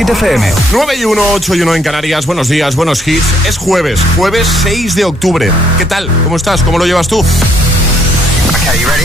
Hit FM. 9 y 1, 8 y 1 en Canarias. Buenos días, buenos hits. Es jueves, jueves 6 de octubre. ¿Qué tal? ¿Cómo estás? ¿Cómo lo llevas tú?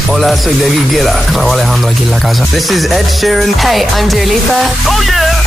Hola, soy David Guetta. Raúl Alejandro aquí en la casa. This is Ed Sheeran. Hey, I'm Dua Lipa. ¡Oh, yeah!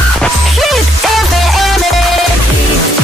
Hit FM.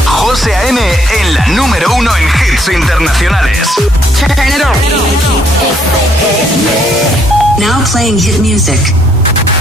José A.M. en la número uno en hits internacionales. Turn it on. Now playing hit music.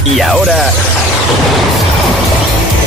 Y ahora...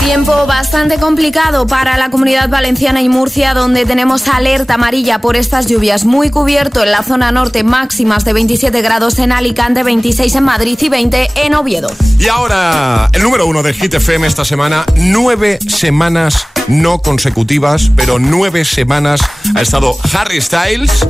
Tiempo bastante complicado para la comunidad valenciana y Murcia, donde tenemos alerta amarilla por estas lluvias. Muy cubierto en la zona norte, máximas de 27 grados en Alicante, 26 en Madrid y 20 en Oviedo. Y ahora, el número uno de Hit FM esta semana, nueve semanas no consecutivas, pero nueve semanas ha estado Harry Styles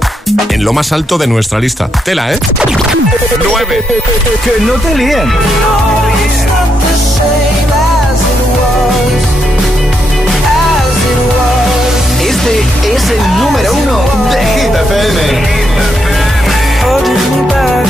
en lo más alto de nuestra lista. Tela, ¿eh? Nueve. Que no te líen. Este es el número uno de Hit FM. holding me back.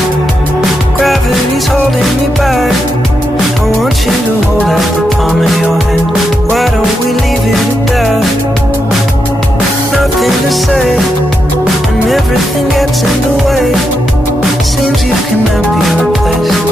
Gravity's holding me back. I want you to hold out the palm of your hand. Why don't we leave it at that? Nothing to say, and everything gets in the way. Seems you cannot be replaced,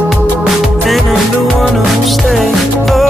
and I'm the one who'll stay. Oh,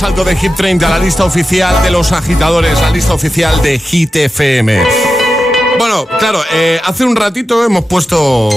más alto de Hit 30, la lista oficial de los agitadores, la lista oficial de Hit FM. Bueno, claro, eh, hace un ratito hemos puesto...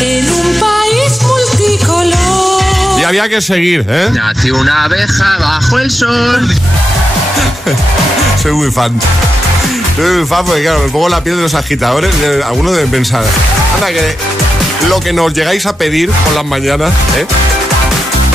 En un país multicolor. Y había que seguir, ¿eh? Nació una abeja bajo el sol. Soy muy fan. Soy muy fan porque, claro, me pongo la piel de los agitadores. Algunos deben pensar, anda, que lo que nos llegáis a pedir por las mañanas, ¿eh?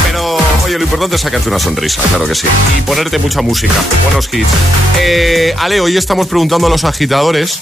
Pero, oye, lo importante es sacarte una sonrisa, claro que sí. Y ponerte mucha música, buenos hits. Eh, Ale, hoy estamos preguntando a los agitadores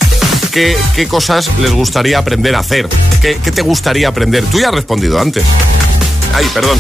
qué, qué cosas les gustaría aprender a hacer. ¿Qué, qué te gustaría aprender? Tú ya has respondido antes. Ay, perdón.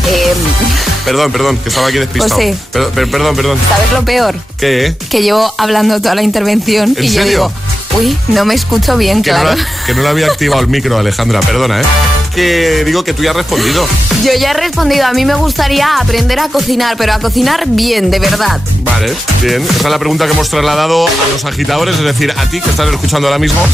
Perdón, perdón, que estaba aquí despistado. José. Per- per- perdón, perdón. ¿Sabes lo peor? ¿Qué, eh? Que llevo hablando toda la intervención ¿En y yo serio? digo, uy, no me escucho bien, Que, claro. no la- que no le había activado el micro, Alejandra, perdona, ¿eh? Que digo que tú ya has respondido. Yo ya he respondido, a mí me gustaría aprender a cocinar, pero a cocinar bien, de verdad. Vale, bien. Esa es la pregunta que hemos trasladado a los agitadores, es decir, a ti que estás escuchando ahora mismo.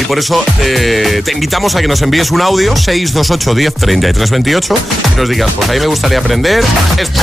Y por eso eh, te invitamos a que nos envíes un audio, 628 10 33 28, y nos digas, pues a mí me gustaría aprender esto.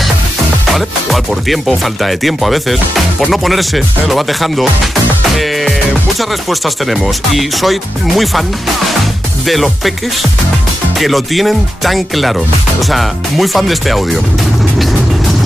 ¿Vale? Igual por tiempo, falta de tiempo a veces, por no ponerse, ¿eh? lo va dejando. Eh, muchas respuestas tenemos y soy muy fan de los peques que lo tienen tan claro. O sea, muy fan de este audio.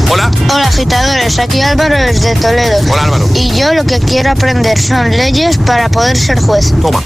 Hola. Hola agitadores, aquí Álvaro desde Toledo. Hola, Álvaro. Y yo lo que quiero aprender son leyes para poder ser juez. Toma.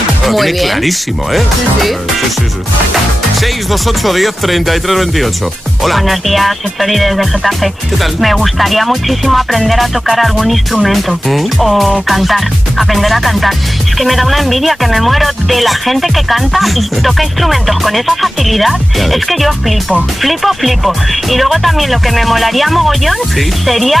Lo Muy tiene bien. clarísimo, ¿eh? Sí, sí. sí, sí, sí. 628 10 33 28. Hola. Buenos días, soy Flori desde Getafe. ¿Qué tal? Me gustaría muchísimo aprender a tocar algún instrumento ¿Mm? o cantar, aprender a cantar. Es que me da una envidia que me muero de la gente que canta y toca instrumentos con esa facilidad. Es que yo flipo, flipo, flipo. Y luego también lo que me molaría mogollón Sí. sería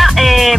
eh,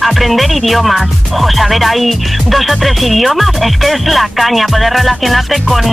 aprender idiomas o saber ahí dos o tres idiomas. Es que es la caña poder relacionarte con,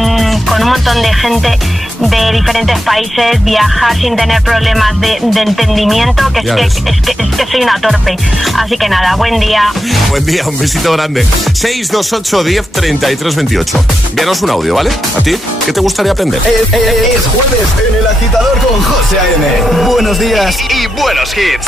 con un montón de gente de diferentes países, viajar sin tener problemas de, de entendimiento, que es que, es, que, es que soy una torpe. Así que nada, buen día. Buen día, un besito grande. 628 10 33 28. Envíanos un audio, ¿vale? ¿A ti? ¿Qué te gustaría aprender? Es, es- es jueves en el agitador con José A.M. Buenos días y buenos hits.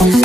I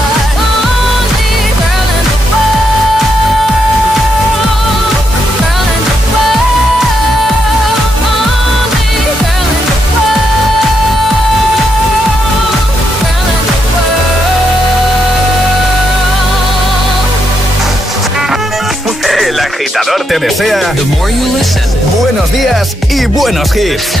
buenos días y buenos hits.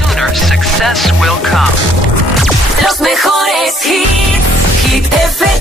Los mejores hits, Hit FM.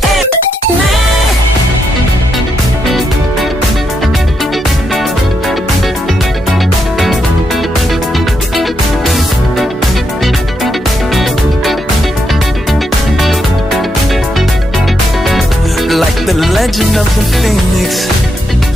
The legend of the phoenix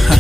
huh,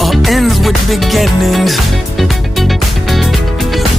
all ends with beginnings.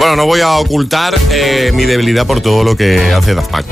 Bueno, no voy a ocultar eh, mi debilidad por todo lo que hace Daft Punk.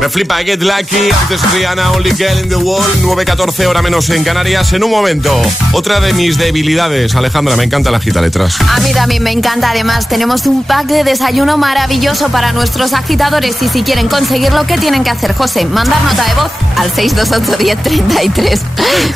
Me flipa Get Lucky, antes Rihanna, Only Girl in the World, 9.14 hora menos en Canarias. En un momento, otra de mis debilidades, Alejandra, me encanta la gita letras. A mí también me encanta. Además, tenemos un pack de desayuno maravilloso para nuestros agitadores. Y si quieren conseguirlo, ¿qué tienen que hacer, José? Mandar nota de voz al 628 10 33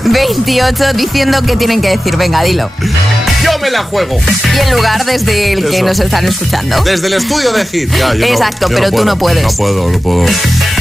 28 diciendo qué tienen que decir. Venga, dilo. Yo me la juego. Y el lugar desde el que nos están escuchando. Desde el estudio de Hit. Ya, yo no- Exacto, yo pero tú puedo, no puedes. No puedo, no puedo.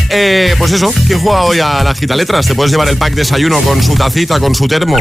Eh, pues eso, ¿quién juega hoy a la gita letras? Te puedes llevar el pack desayuno con su tacita, con su termo.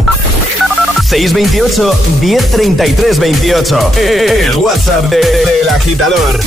628 1033 28. El WhatsApp de- del agitador.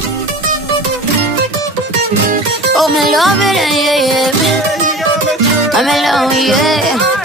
Oh, me love it, yeah, yeah. I'm alone, yeah.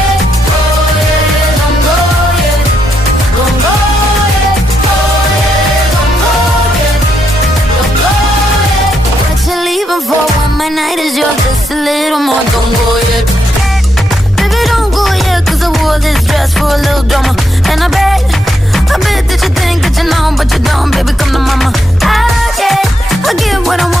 what I want.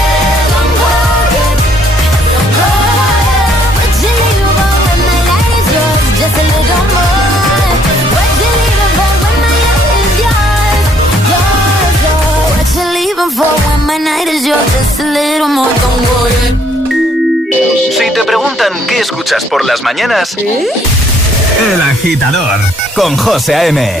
El Agitador con José A.M.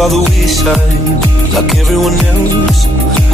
by the wayside like everyone else.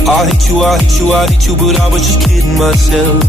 I hate you, I hate you, I hate you, but I was just kidding myself.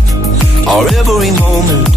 Our every moment,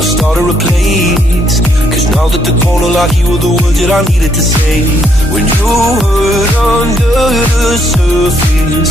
I started a place. Cause now that the corner like you were the words that I needed to say. When you hurt under the surface,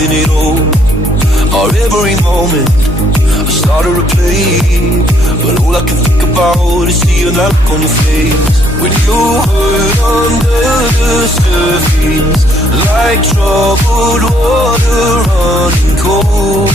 nothing at all. Or every moment, I started to play, but all I can think about is seeing that look on your face when you hurt under the surface, like troubled water running cold.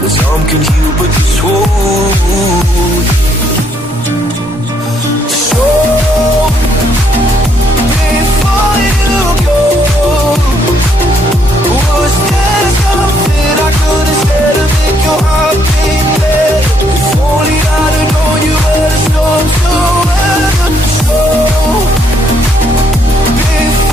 Well, time can heal, but this won't. So, before you go,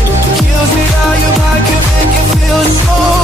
it kills me how your make you feel so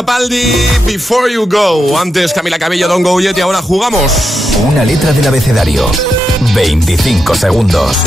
Capaldi, Before You Go. Antes Camila Cabello, Don Go Yet y ahora jugamos. Una letra del abecedario. 25 segundos.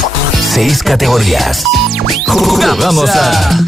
6 categorías. Jugamos a.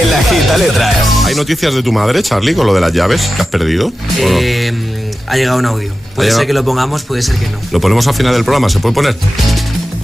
El Agita Letras. ¿Hay noticias de tu madre, Charlie, con lo de las llaves que has perdido? Eh, ha llegado un audio. Puede ser que lo pongamos, puede ser que no. Lo ponemos al final del programa, ¿se puede poner?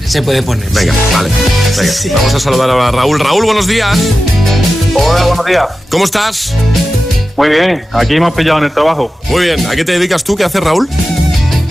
Se puede poner. Venga, vale. Venga, Sí. vamos a saludar a Raúl. Raúl, buenos días. Hola, buenos días. ¿Cómo estás? Muy bien, aquí hemos pillado en el trabajo. Muy bien. ¿A qué te dedicas tú? ¿Qué haces, Raúl?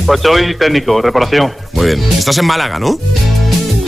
Pues soy técnico, reparación. Muy bien. Estás en Málaga, ¿no?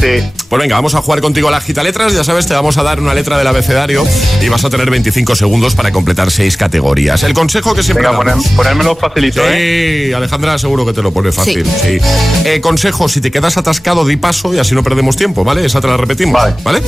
Sí. Pues venga, vamos a jugar contigo a la gita letras. Ya sabes, te vamos a dar una letra del abecedario y vas a tener 25 segundos para completar seis categorías. El consejo que siempre Venga, damos. poner- ponérmelo facilito, ¿eh? Sí, Alejandra seguro que te lo pone fácil. Sí. Eh, consejo, si te quedas atascado, di paso y así no perdemos tiempo, ¿vale? Esa te la repetimos. Vale.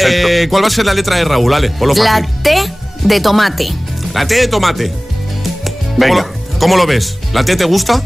Eh, ¿Cuál va a ser la letra de Raúl? Ale, ponlo La fácil. T de tomate. La T de tomate. Venga. ¿Cómo lo, cómo lo ves? ¿La T te gusta?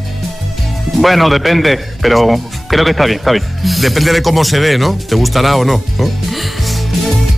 Bueno, depende, pero creo que está bien, está bien. Depende de cómo se ve, ¿no? ¿Te gustará o no? ¿no?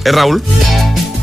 ¿Es Raúl?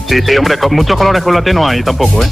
Sí, sí, hombre, con muchos colores con la T no hay tampoco, ¿eh?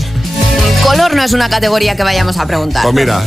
Color no es una categoría que vayamos a preguntar. Pues mira,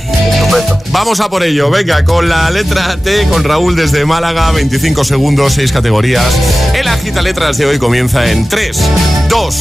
vamos a por ello. Venga, con la letra T, con Raúl desde Málaga, 25 segundos, 6 categorías. El agita letras de hoy comienza en 3, 2,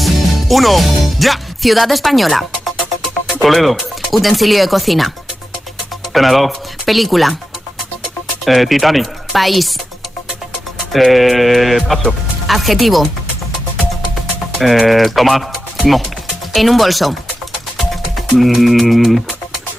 1, ya. Ciudad española. Toledo, Utensilio de cocina. Tenedor, Película. eh, Titanic, País. eh, Paso, Adjetivo. eh, Tomás, no, En un bolso. mm,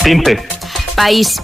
Tinte, País.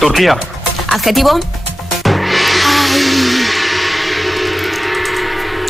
Turquía, Adjetivo.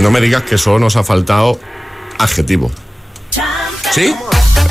No me digas que solo nos ha faltado adjetivo. ¿Sí?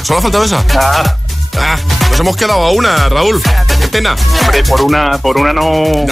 ¿Solo ha faltado esa? Ah. nos hemos quedado a una, Raúl. Qué pena. Hombre, por una, por una no,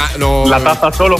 la taza solo.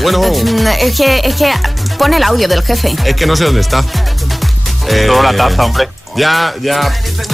Bueno, Mm, Es que, es que pone el audio del jefe. es que no sé dónde está. Eh, Solo la taza, hombre. Ya, ya,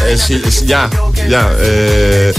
eh, sí, ya, ya. eh,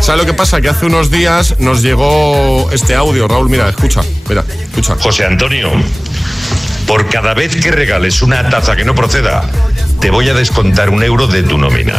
¿Sabes lo que pasa? Que hace unos días nos llegó este audio, Raúl. Mira, escucha, mira, escucha. José Antonio, por cada vez que regales una taza que no proceda, te voy a descontar un euro de tu nómina.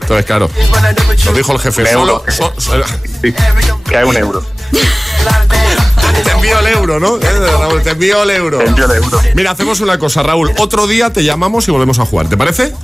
Entonces, claro, lo dijo el jefe. Un Solo, euro. so- so- Que hay un euro. te envío el euro, ¿no? Eh, Raúl, te envío el euro. Te envío el euro. Mira, hacemos una cosa, Raúl. Otro día te llamamos y volvemos a jugar. ¿Te parece?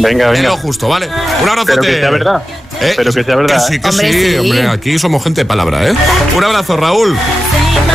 Venga, Es venga. lo justo, ¿vale? Un abrazo. Pero que sea verdad. Pero que sea verdad, sí, ¿eh? que Hombre, sí, sí. hombre. Aquí somos gente de palabra, ¿eh? Un abrazo, Raúl.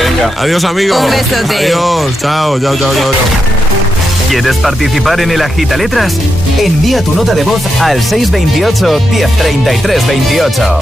Venga. Adiós, amigo. Un besote. Adiós. Chao, chao, chao, chao. chao. ¿Quieres participar en el agita letras? Envía tu nota de voz al 628 1033 28.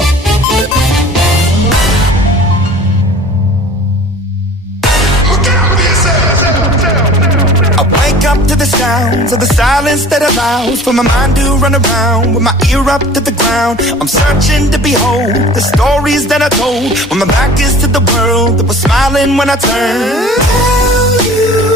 I wake up to the sounds of the silence that allows for my mind to run around with my ear up to the ground. I'm searching to behold the stories that I told when my back is to the world that was smiling when I turned. Tell you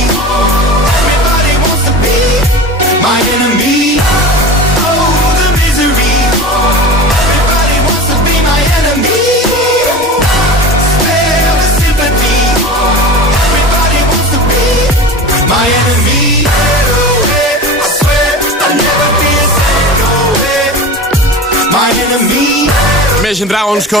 Imagine Dragons con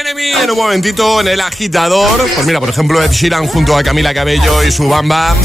Enemy en un momentito en el agitador. Pues mira, por ejemplo, Ed Sheeran junto a Camila Cabello y su Bam Bam.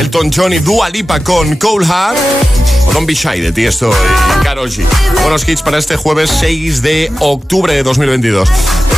Elton John y Dua Lipa con Cold Heart. O Don't Be Shy de Tiesto y Karol G. Buenos hits para este jueves 6 de octubre de 2022.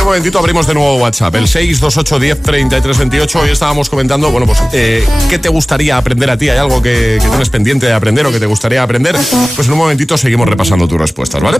Un momentito abrimos de nuevo WhatsApp, el 628 10 33 28. Hoy estábamos comentando, bueno, pues, eh, ¿qué te gustaría aprender a ti? ¿Hay algo que, tienes pendiente de aprender o que te gustaría aprender? Pues en un momentito seguimos repasando tus respuestas, ¿vale?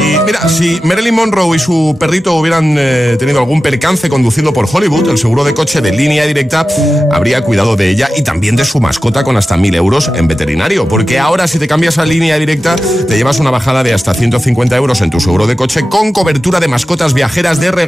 Y mira, si Marilyn Monroe y su perrito hubieran eh, tenido algún percance conduciendo por Hollywood, el seguro de coche de línea directa habría cuidado de ella y también de su mascota con hasta 1000 euros en veterinario. Porque ahora, si te cambias a línea directa, te llevas una bajada de hasta 150 euros en tu seguro de coche con cobertura de mascotas viajeras de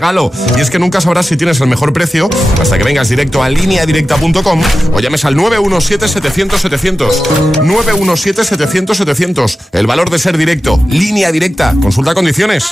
Y es que nunca sabrás si tienes el mejor precio hasta que vengas directo a lineadirecta.com o llames al 917-700-700. 917-700-700. El valor de ser directo. Línea directa. Consulta condiciones.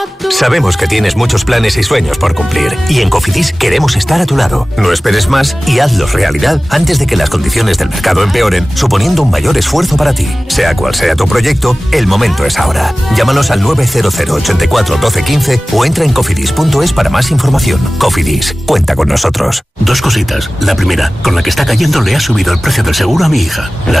Sabemos que tienes muchos planes y sueños por cumplir y en Cofidis queremos estar a tu lado. No esperes más y hazlos realidad antes de que las condiciones del mercado empeoren, suponiendo un mayor esfuerzo para ti. Sea cual sea tu proyecto, el momento es ahora. Llámanos al 900 84 12 15 o entra en cofidis.es para más información. Cofidis, cuenta con nosotros. Dos cositas. La primera, con la que está cayendo le ha subido el precio del seguro a mi hija. La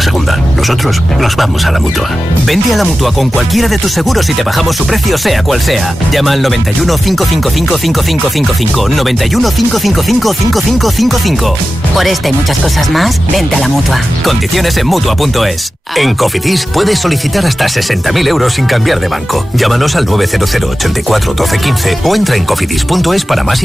segunda, nosotros nos vamos a la mutua. Vente a la mutua con cualquiera de tus seguros y te bajamos su precio, sea cual sea. Llama al 91 555 5555. 91 555 5555. Por esta y muchas cosas más, vente a la mutua. Condiciones en mutua.es. En Cofidis puedes solicitar hasta 60.000 euros sin cambiar de banco. Llámanos al 900 84 12 15 o entra en cofidis.es para más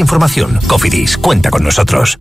información. Cofidis, cuenta con nosotros.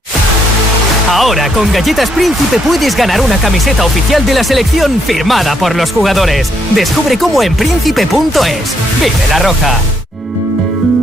Ahora con Galletas Príncipe puedes ganar una camiseta oficial de la selección firmada por los jugadores. Descubre cómo en príncipe.es. Vive la roja.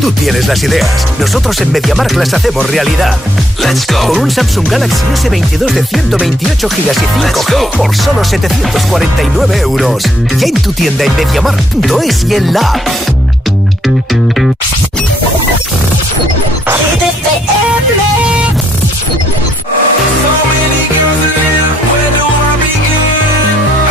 Tú tienes las ideas. Nosotros en MediaMark las hacemos realidad. Let's go. Con un Samsung Galaxy S22 de 128 GB y 5G por solo 749 euros. Ya en tu tienda en MediaMark.es y en la app.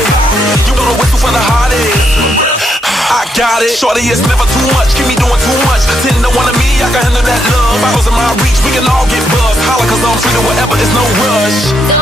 Body. You the whistle for the hottest. I got it. Shorty, it's never too much. Keep me doing too much. Ten to one of me, I can handle that love. Bottles in my reach, we can all get buzzed. Holla, cause I'm to whatever, it's no rush.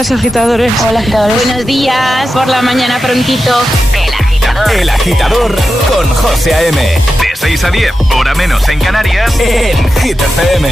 días, agitadores. Hola, agitadores. Buenos días, por la mañana prontito. El agitador. El agitador con José A.M. De 6 a 10, hora menos en Canarias, en Hit FM.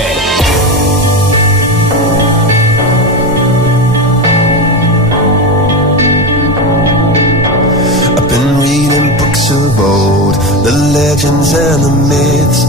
I've been reading books of old, the legends and the myths.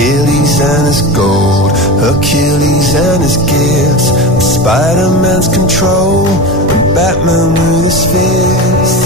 Achilles and his gold, Achilles and his gifts, Spider-Man's control, and Batman with his fists.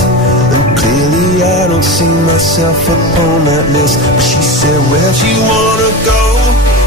And clearly I don't see myself upon that list. But she said, Where'd you wanna go?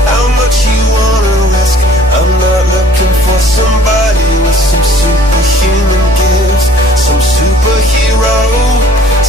How much you wanna risk? I'm not looking for somebody with some superhuman gifts, some superhero,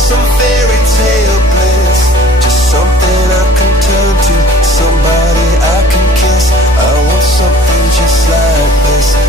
some fairy tale bliss, just something I can turn to somebody I can kiss. I want something just like this.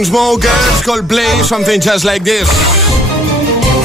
Chainsmokers, Coldplay, Something Just Like This.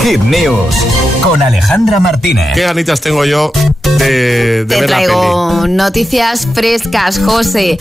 Hit News con Alejandra Martínez. Qué ganitas tengo yo de, de Te ver la peli. traigo noticias frescas, José.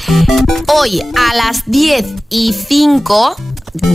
Hoy a las 10 y 5,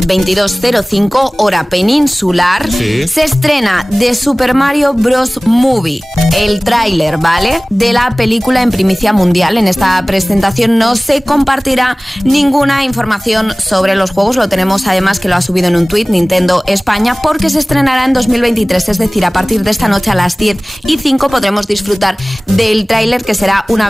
22.05, hora peninsular, Sí. se estrena The Super Mario Bros. Movie, el tráiler, ¿vale? De la película en primicia mundial. En esta presentación no se compartirá ninguna información sobre los juegos. Lo tenemos además que lo ha subido en un tuit Nintendo España porque se estrenará en 2023. Es decir, a partir de esta noche a las 10 y 5 podremos disfrutar del tráiler que será una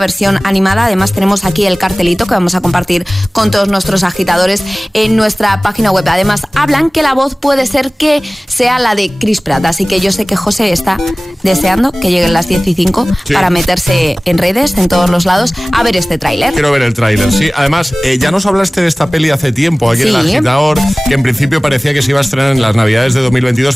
versión animada. Además tenemos aquí el cartelito que vamos a compartir con todos nuestros agitadores en nuestra página web. Además hablan que la voz puede ser que sea la de Chris Pratt. Así que yo sé que José está deseando que lleguen las 10 y 5 Sí. para meterse en redes, en todos los lados, a ver este tráiler. Quiero ver el tráiler, sí. Además, eh, ya nos hablaste de esta peli hace tiempo aquí en el Sí. agitador, que en principio parecía que se iba a estrenar en las navidades de 2022.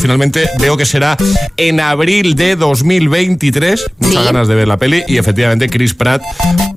Finalmente veo que será en abril de 2023. Muchas Sí. ganas de ver la peli. Y efectivamente, Chris Pratt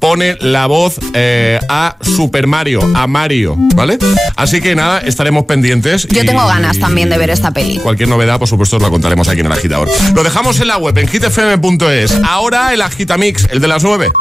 pone la voz eh, a Super Mario, a Mario, ¿vale? Así que nada, estaremos pendientes. Yo y- tengo ganas también de ver esta peli. Cualquier novedad, por supuesto, os la contaremos aquí en el agitador. Lo dejamos en la web, en hitfm.es. Ahora el agitamix, el de las 9.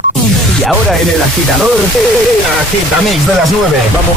Y ahora en el agitador, el agitamix de las 9. Vamos.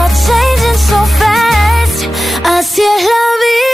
all changing so fast. Así es la vida,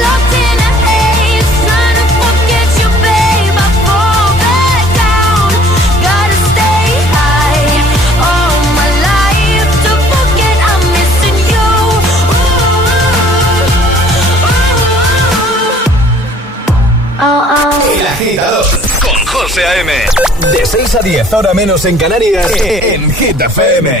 10 horas menos en Canarias, eh, eh, en Hit FM.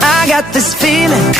I got this feeling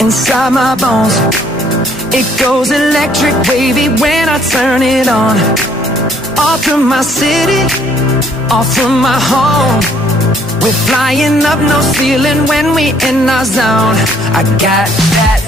inside my bones. It goes electric wavy when I turn it on. Off from my city, off from my home. We're flying up no ceiling when we in our zone. I got that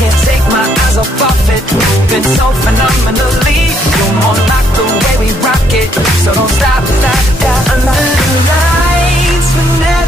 Can't take my eyes off of it. Moving so phenomenally. You're more like the way we rock it. So don't stop, stop, stop. Under the lights when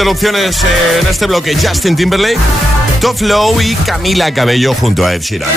interrupciones en este bloque: Justin Timberlake, Top Low y Camila Cabello junto a Ed Sheeran.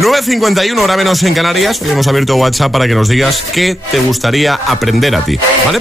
9.51 hora menos en Canarias. Hoy hemos abierto WhatsApp para que nos digas qué te gustaría aprender a ti. ¿Vale?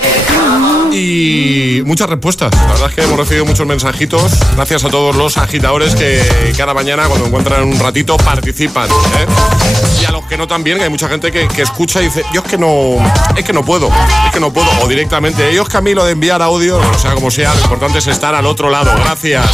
Y muchas respuestas. La verdad es que hemos recibido muchos mensajitos. Gracias a todos los agitadores que cada mañana, cuando encuentran un ratito, participan. ¿eh? Y a los que no también, que hay mucha gente que, que escucha y dice, yo es que no, es que no puedo, es que no puedo. O directamente, ellos Camilo de enviar audio, o sea, como sea, lo importante es estar al otro lado. Gracias.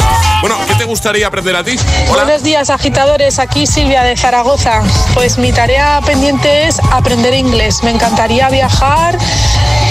Bueno, ¿qué te gustaría aprender a ti? Buenos días, agitadores. Aquí Silvia de Zaragoza. Pues mi tarea pendiente es aprender inglés. Me encantaría viajar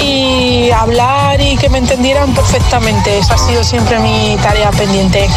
y hablar y que me entendieran perfectamente. Esa ha sido siempre mi tarea pendiente.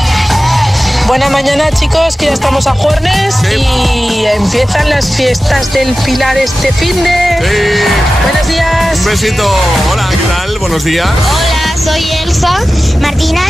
Buena mañana, chicos, que ya estamos a Juernes y empiezan las fiestas del Pilar este fin de. Buenos días. Un besito. Hola, ¿qué tal? Buenos días. Hola, soy Elsa. Martina.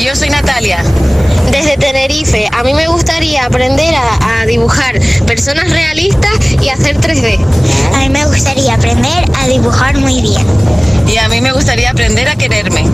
Y yo soy Natalia. Desde Tenerife. A mí me gustaría aprender a, a dibujar personas realistas y hacer 3D. A mí me gustaría aprender a dibujar muy bien. Y a mí me gustaría aprender a quererme.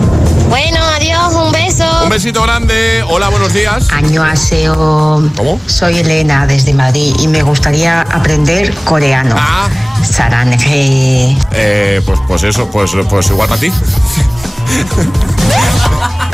Bueno, adiós, un beso. Un besito grande. Hola, buenos días. Añoaseo. ¿Cómo? Soy Elena desde Madrid y me gustaría aprender coreano. Ah. Saranje. Eh, pues, pues eso, pues, pues igual para ti.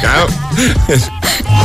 claro.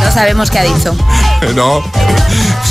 No sabemos qué ha dicho. No,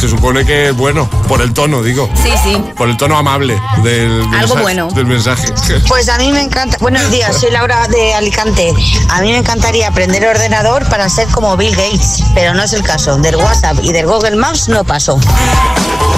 se supone que, bueno, por el tono, digo. Sí, sí. Por el tono amable del, mensaje, bueno. del mensaje. Pues a mí me encanta. Buenos días, soy Laura de Alicante. A mí me encantaría aprender ordenador para ser como Bill Gates, pero no es el caso. Del WhatsApp y del Google Maps no paso.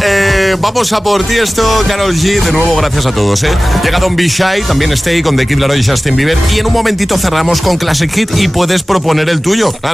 Eh, vamos a por ti esto, Carol G. De nuevo, gracias a todos. ¿eh? Llega Don Be Shy, también Stay con The Kid Laroi y Justin Bieber. Y en un momentito cerramos con Classic Hit y puedes proponer el tuyo, claro.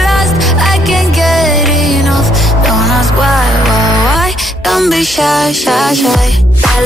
La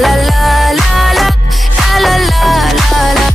la la la la, la la la la la,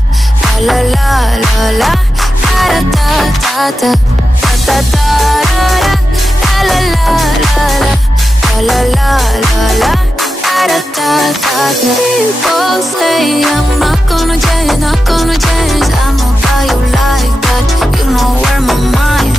la la la la la, la la la la la, la. People say I'm not gonna change, not gonna change. I know how you like that. You know where my mind's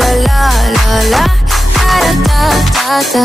La, la la la da da, da da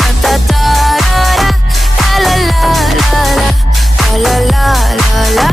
da da da. La la la la la, la la la la.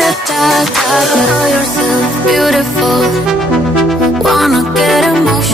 Da da. Know yourself beautiful. Wanna get emotional.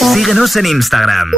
Síguenos en Instagram.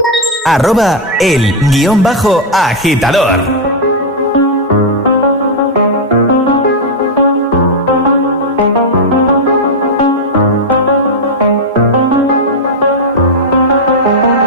Arroba el guion bajo agitador.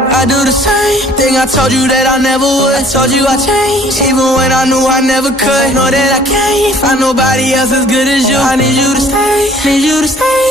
I do the same thing I told you that I never would. I told you I changed, even when I knew I never could. Know that I can't find nobody else as good as you. I need you to stay, need you to stay.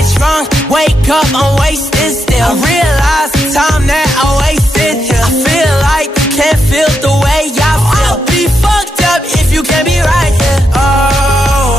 Drunk, wake up, I'm wasted still. I realize the time that I wasted here. I feel like you can't feel the way I feel. I'll be fucked up if you can't be right here. Oh,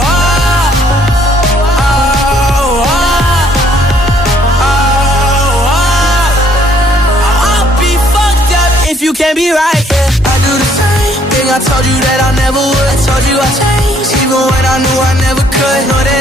oh, oh, oh. I'll be fucked up if you can't be right. Yeah. I do the same thing I told you that I never would. I told you I changed, even when I knew I never could. Know that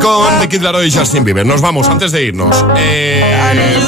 con The Kid Laroi y Justin Bieber. Nos vamos antes de irnos. Eh,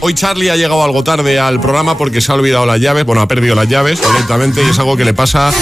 hoy Charlie ha llegado algo tarde al programa porque se ha olvidado las llaves. Bueno, ha perdido las llaves directamente y es algo que le pasa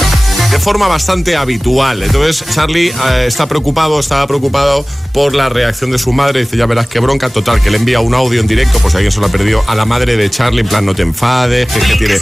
de forma bastante habitual. Entonces, Charlie eh, está preocupado, estaba preocupado por la reacción de su madre. Dice, ya verás qué bronca. Total, que le envía un audio en directo, pues alguien se lo ha perdido a la madre de Charlie. En plan, no te enfades, que tiene.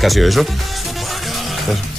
¿Qué ha sido eso?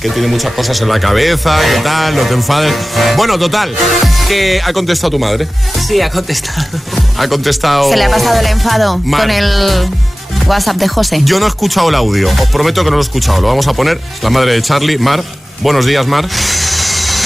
Que tiene muchas cosas en la cabeza, que tal, no te enfades. Bueno, total, que ha contestado tu madre. Sí, ha contestado. Ha contestado. Se le ha pasado el enfado Mar. con el WhatsApp de José. Yo no he escuchado el audio, os prometo que no lo he escuchado. Lo vamos a poner. La madre de Charlie, Mar. Buenos días, Mar.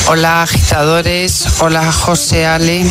Hola agitadores, hola José Ale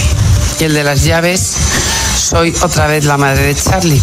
y el de las llaves. Soy otra vez la madre de Charlie.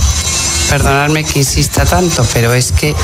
Perdonadme que insista tanto, pero es que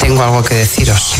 tengo algo que deciros.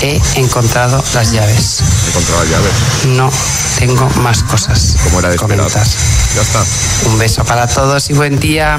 He encontrado las llaves. He encontrado las llaves. No tengo más cosas. Como era de esperar. comentar. Ya está. Un beso para todos y buen día.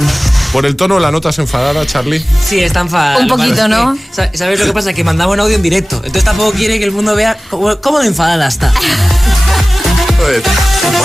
Por el tono, la notas enfadada, Charlie. Sí, está enfadada. Un poquito, es ¿no? ¿Sabes lo que pasa? Que mandaba un audio en directo. Entonces tampoco quiere que el mundo vea cómo, cómo de enfadada está.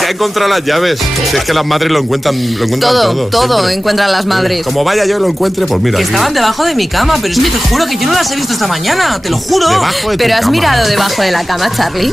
Que ha encontrado las llaves. Si es que las madres lo encuentran, lo encuentran todo. Todo, todo siempre. encuentran las madres. Como vaya yo y lo encuentre, pues mira. Que aquí. estaban debajo de mi cama, pero es que te juro que yo no las he visto esta mañana, te lo juro. Debajo de tu Pero has cama. mirado debajo de la cama, Charlie.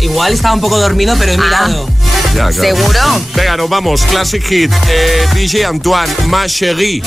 Igual estaba un poco dormido, pero he mirado. Ya, claro. ¿Seguro? Venga, nos vamos. Classic hit. Eh, DJ Antoine, Ma Chérie.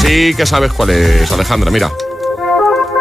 Sí, que sabes cuál es, Alejandra. Mira.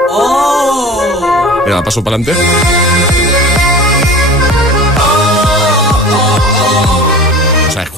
¡Oh! Mira, paso para adelante.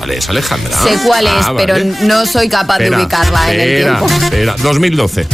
Cuál cuál es, Alejandra. Sé cuál es, Ah, pero vale. no soy capaz Espera, de ubicarla en el tiempo. espera. 2012.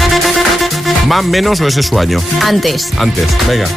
¿Más, menos o ese es su año? Antes. Antes, venga.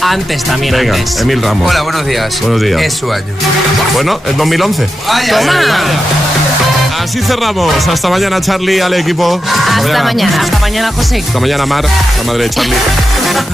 Antes también, Venga, antes. Emil Ramos. Hola, buenos días. Buenos días. Es su año. Bueno, el 2011. Así cerramos. Hasta mañana, Charlie, al equipo. Hasta mañana. Hasta mañana, José. Hasta mañana, Mar, la madre de Charlie.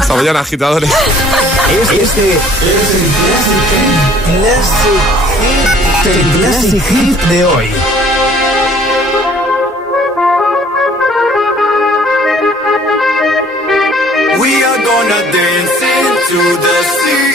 Hasta mañana, agitadores. Este es el Classic, el Classic Hit de hoy. We are gonna dance into the sea.